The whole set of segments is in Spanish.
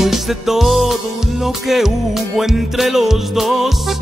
de todo lo que hubo entre los dos,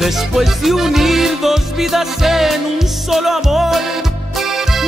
después de unir dos vidas en un solo amor,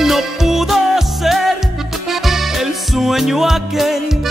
no pudo ser el sueño aquel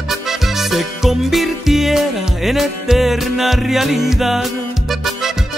se convirtiera en eterna realidad.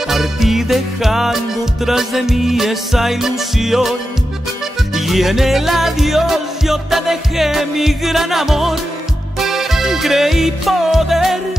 Partí dejando tras de mí esa ilusión y en el adiós yo te dejé mi gran amor. Creí poder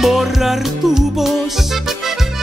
borrar tu voz,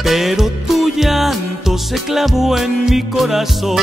pero tu llanto se clavó en mi corazón.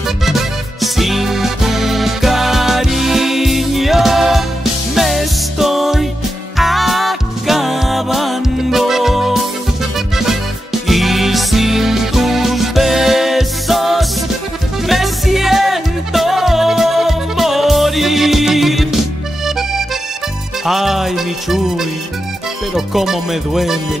Ay, mi Chuy, pero cómo me duele,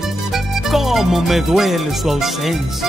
cómo me duele su ausencia.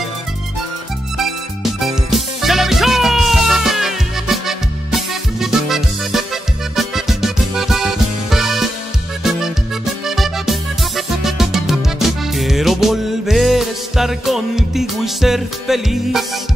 Quiero volver a estar contigo y ser feliz.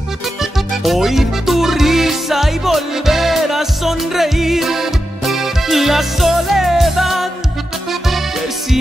Oír tu risa y volver a sonreír.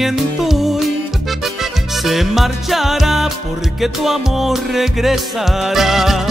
Siento hoy se marchará porque tu amor regresará.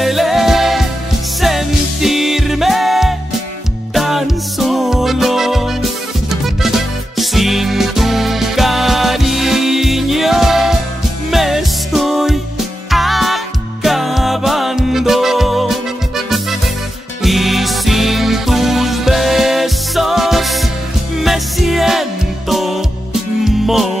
more.